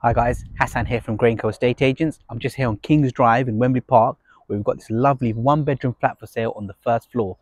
Hi guys, Hassan here from Grey & Co Estate Agents. I'm just here on Kings Drive in Wembley Park where we've got this lovely one bedroom flat for sale on the first floor.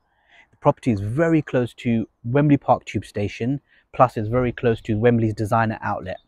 The property is very close to Wembley Park Tube Station plus it's very close to Wembley's designer outlet.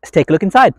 Let's take a look inside.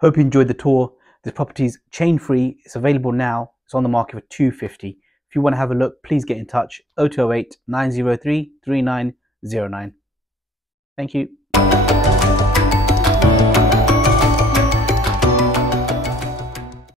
Hope you enjoyed the tour. This property is chain free. It's available now. It's on the market for 250. If you want to have a look, please get in touch 0208 903 3909. Thank you.